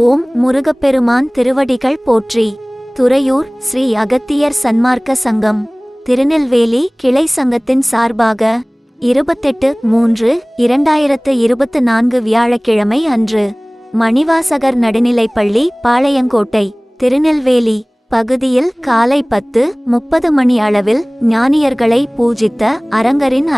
ஓம் முருகப்பெருமான் திருவடிகள் போற்றி. துறையூர் ஸ்ரீ அகத்தியர் சன்மார்க்க சங்கம். திருநெல்வேலி கிளை சங்கத்தின் சார்பாக இருபத்தெட்டு மூன்று இரண்டாயிரத்து இருபத்து நான்கு வியாழக்கிழமை அன்று மணிவாசகர் நடுநிலைப்பள்ளி பாளையங்கோட்டை திருநெல்வேலி பகுதியில் காலை பத்து முப்பது மணி அளவில் ஞானியர்களை பூஜித்த அரங்கரின்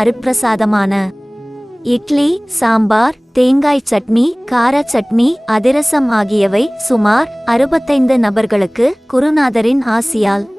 அருப்பிரசாதமான இட்லி சாம்பார் தேங்காய் சட்னி கார சட்னி அதிரசம் ஆகியவை சுமார் அறுபத்தைந்து நபர்களுக்கு குருநாதரின் ஆசியால்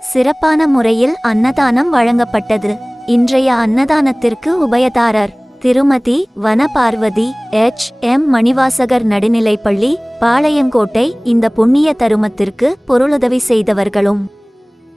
சிறப்பான முறையில் அன்னதானம் வழங்கப்பட்டது. இன்றைய அன்னதானத்திற்கு உபயதாரர் திருமதி வனபார்வதி எச். எம். மணிவாசகர் நடுநிலைப்பள்ளி பாளையங்கோட்டை. இந்த புண்ணிய தருமத்திற்கு பொருளுதவி செய்தவர்களும்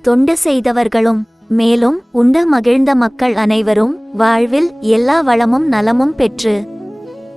தொண்டு செய்தவர்களும் மேலும் உண்டு மகிழ்ந்த மக்கள் அனைவரும் வாழ்வில் எல்லா வளமும் நலமும் பெற்று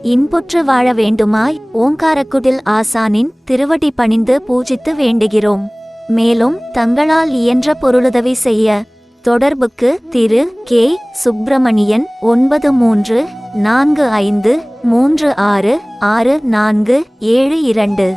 இன்புற்று வாழ வேண்டுமாய் ஓங்காரக்குடில் ஆசானின் திருவடி பணிந்து பூஜித்து வேண்டுகிறோம். மேலும் தங்களால் இயன்ற பொருளுதவி செய்ய தொடர்புக்கு திரு கே சுப்பிரமணியன் ஒன்பது மூன்று நான்கு ஐந்து மூன்று ஆறு ஆறு நான்கு ஏழு இரண்டு.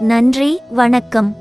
நன்றி வணக்கம்.